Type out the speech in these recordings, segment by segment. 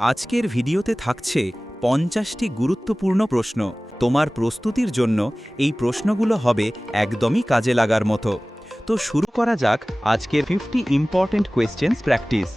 আজকের ভিডিওতে থাকছে পঞ্চাশটি গুরুত্বপূর্ণ প্রশ্ন। তোমার প্রস্তুতির জন্য এই প্রশ্নগুলো হবে একদমই কাজে লাগার মতো। তো শুরু করা যাক আজকের ফিফটি ইম্পর্ট্যান্ট কোয়েশ্চেন্স প্র্যাকটিস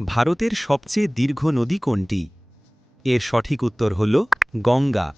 ভারতের সবচেয়ে দীর্ঘ নদী কোনটি? এর সঠিক উত্তর হল গঙ্গা।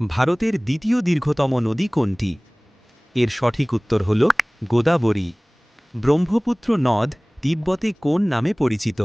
ভারতের দ্বিতীয় দীর্ঘতম নদী কোনটি? এর সঠিক উত্তর হল গোদাবরী। ব্রহ্মপুত্র নদ তিব্বতে কোন নামে পরিচিত?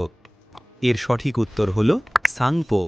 এর সঠিক উত্তর হল সাংপো।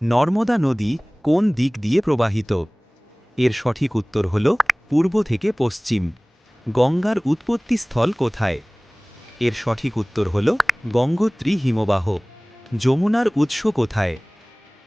নর্মদা নদী কোন দিক দিয়ে প্রবাহিত? এর সঠিক উত্তর হল পূর্ব থেকে পশ্চিম। গঙ্গার উৎপত্তিস্থল কোথায়? এর সঠিক উত্তর হল গঙ্গোত্রী হিমবাহ। যমুনার উৎস কোথায়?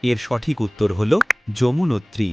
এর সঠিক উত্তর হল যমুনোত্রী।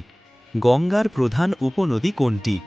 গঙ্গার প্রধান উপনদী কোনটি?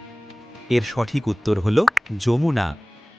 এর সঠিক উত্তর হল যমুনা।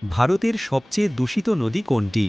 ভারতের সবচেয়ে দূষিত নদী কোনটি?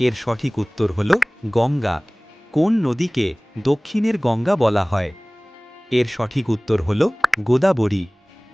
এর সঠিক উত্তর হল গঙ্গা। কোন নদীকে দক্ষিণের গঙ্গা বলা হয়? এর সঠিক উত্তর হল গোদাবরী।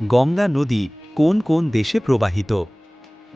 গঙ্গা নদী কোন কোন দেশে প্রবাহিত?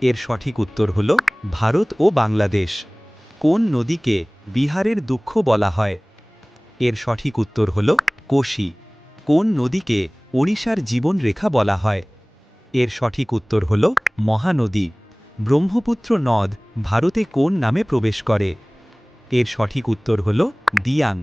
এর সঠিক উত্তর হল ভারত ও বাংলাদেশ। কোন নদীকে বিহারের দুঃখ বলা হয়? এর সঠিক উত্তর হল কোশি। কোন নদীকে ওড়িশার জীবনরেখা বলা হয়? এর সঠিক উত্তর হল মহানদী। ব্রহ্মপুত্র নদ ভারতে কোন নামে প্রবেশ করে? এর সঠিক উত্তর হল দিয়াং।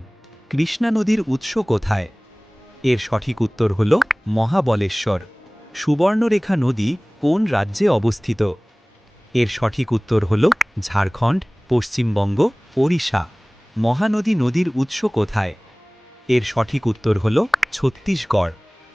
কৃষ্ণা নদীর উৎস কোথায়? এর সঠিক উত্তর হল মহাবলেশ্বর। সুবর্ণরেখা নদী কোন রাজ্যে অবস্থিত? এর সঠিক উত্তর হল ঝাড়খণ্ড, পশ্চিমবঙ্গ, ওড়িশা। মহানদী নদীর উৎস কোথায়? এর সঠিক উত্তর হল ছত্তিশগড়।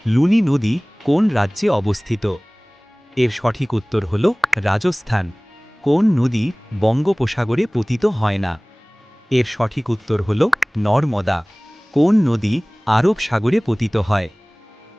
লুনি নদী কোন রাজ্যে অবস্থিত? এর সঠিক উত্তর হল রাজস্থান। কোন নদী বঙ্গোপসাগরে পতিত হয় না? এর সঠিক উত্তর হল নর্মদা। কোন নদী আরব সাগরে পতিত হয়?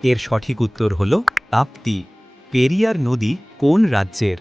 এর সঠিক উত্তর হল তাপ্তি। পেরিয়ার নদী কোন রাজ্যের?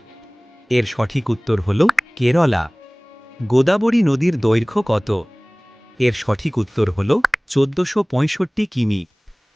এর সঠিক উত্তর হল কেরলা। গোদাবরী নদীর দৈর্ঘ্য কত? এর সঠিক উত্তর হল চোদ্দশো কিমি।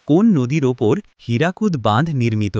কোন নদীর ওপর হীরাকুদ বাঁধ নির্মিত?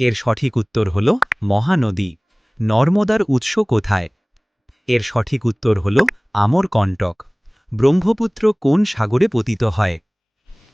এর সঠিক উত্তর হল মহানদী। নর্মদার উৎস কোথায়? এর সঠিক উত্তর হল আমরকণ্টক। ব্রহ্মপুত্র কোন সাগরে পতিত হয়?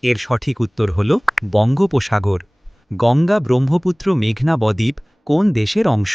এর সঠিক উত্তর হল বঙ্গোপসাগর। গঙ্গা ব্রহ্মপুত্র মেঘনা বদ্বীপ কোন দেশের অংশ?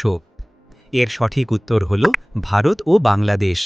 এর সঠিক উত্তর হল ভারত ও বাংলাদেশ।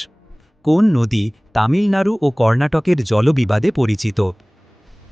কোন নদী তামিলনাড়ু ও কর্ণাটকের জলবিবাদে পরিচিত?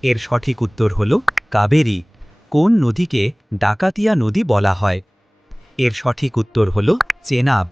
এর সঠিক উত্তর হল কাবেরী। কোন নদীকে ডাকাতিয়া নদী বলা হয়? এর সঠিক উত্তর হল চেনাব।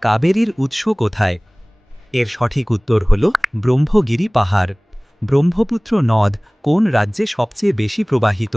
কাবেরীর উৎস কোথায়? এর সঠিক উত্তর হল ব্রহ্মগিরি পাহাড়। ব্রহ্মপুত্র নদ কোন রাজ্যে সবচেয়ে বেশি প্রবাহিত?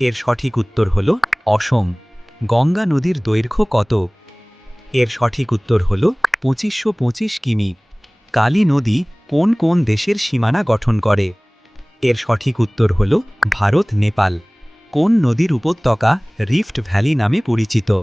এর সঠিক উত্তর হল অসম। গঙ্গা নদীর দৈর্ঘ্য কত? এর সঠিক উত্তর হল পঁচিশশো পঁচিশ কিমি। কালী নদী কোন কোন দেশের সীমানা গঠন করে? এর সঠিক উত্তর হল ভারত, নেপাল। কোন নদীর উপত্যকা রিফট ভ্যালি নামে পরিচিত?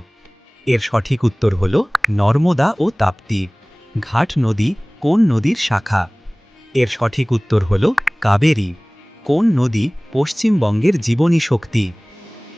এর সঠিক উত্তর হল নর্মদা ও তাপ্তি। ঘাট নদী কোন নদীর শাখা? এর সঠিক উত্তর হল কাবেরী। কোন নদী পশ্চিমবঙ্গের জীবনী শক্তি?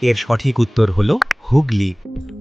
এর সঠিক উত্তর হল হুগলি।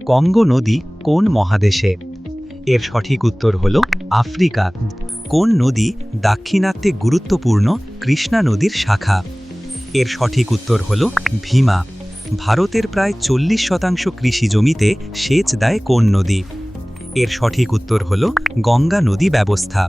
কঙ্গো নদী কোন মহাদেশে? এর সঠিক উত্তর হল আফ্রিকা। কোন নদী দাক্ষিণাত্যে গুরুত্বপূর্ণ কৃষ্ণা নদীর শাখা? এর সঠিক উত্তর হল ভীমা। ভারতের প্রায় চল্লিশ শতাংশ কৃষি জমিতে সেচ দেয় কোন নদী। এর সঠিক উত্তর হল গঙ্গা নদী ব্যবস্থা।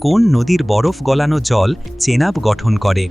কোন নদীর বরফ গলানো জল চেনাব গঠন করে।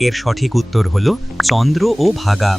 এর সঠিক উত্তর হল চন্দ্র ও ভাগা।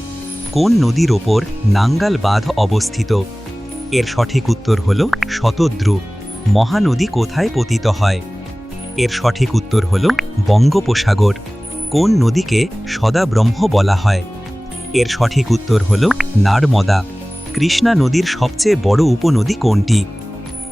কোন নদীর ওপর নাঙ্গাল বাঁধ অবস্থিত। এর সঠিক উত্তর হল শতদ্রু। মহানদী কোথায় পতিত হয়। এর সঠিক উত্তর হল বঙ্গোপসাগর। কোন নদীকে সদা ব্রহ্ম বলা হয়? এর সঠিক উত্তর হল নার্মদা। কৃষ্ণা নদীর সবচেয়ে বড় উপনদী কোনটি?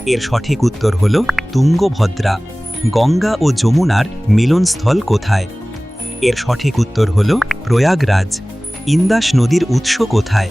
এর সঠিক উত্তর হল তুঙ্গভদ্রা। গঙ্গা ও যমুনার মিলনস্থল কোথায়? এর সঠিক উত্তর হল প্রয়াগরাজ। ইন্দাস নদীর উৎস কোথায়?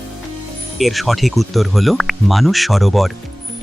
এর সঠিক উত্তর হল মানস সরোবর।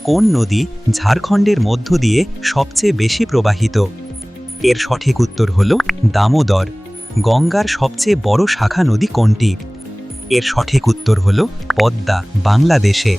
কোন নদী ঝাড়খণ্ডের মধ্য দিয়ে সবচেয়ে বেশি প্রবাহিত? এর সঠিক উত্তর হল দামোদর। গঙ্গার সবচেয়ে বড় শাখা নদী কোনটি? এর সঠিক উত্তর হল পদ্মা, বাংলাদেশে।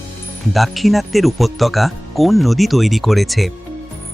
দাক্ষিণাত্যের উপত্যকা কোন নদী তৈরি করেছে?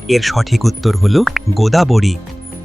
এর সঠিক উত্তর হল গোদাবরী।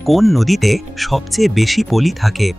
কোন নদীতে সবচেয়ে বেশি পলি থাকে?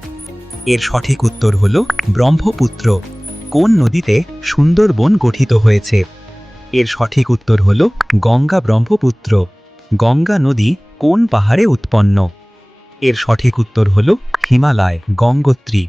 এর সঠিক উত্তর হল ব্রহ্মপুত্র। কোন নদীতে সুন্দরবন গঠিত হয়েছে? এর সঠিক উত্তর হল গঙ্গা ব্রহ্মপুত্র। গঙ্গা নদী কোন পাহাড়ে উৎপন্ন? এর সঠিক উত্তর হল হিমালয়, গঙ্গোত্রী।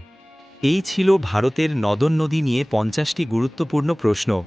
এই ছিল ভারতের নদন নদী নিয়ে পঞ্চাশটি গুরুত্বপূর্ণ প্রশ্ন।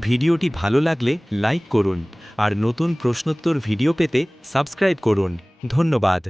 ভিডিওটি ভালো লাগলে লাইক করুন আর নতুন প্রশ্নোত্তর ভিডিও পেতে সাবস্ক্রাইব করুন। ধন্যবাদ।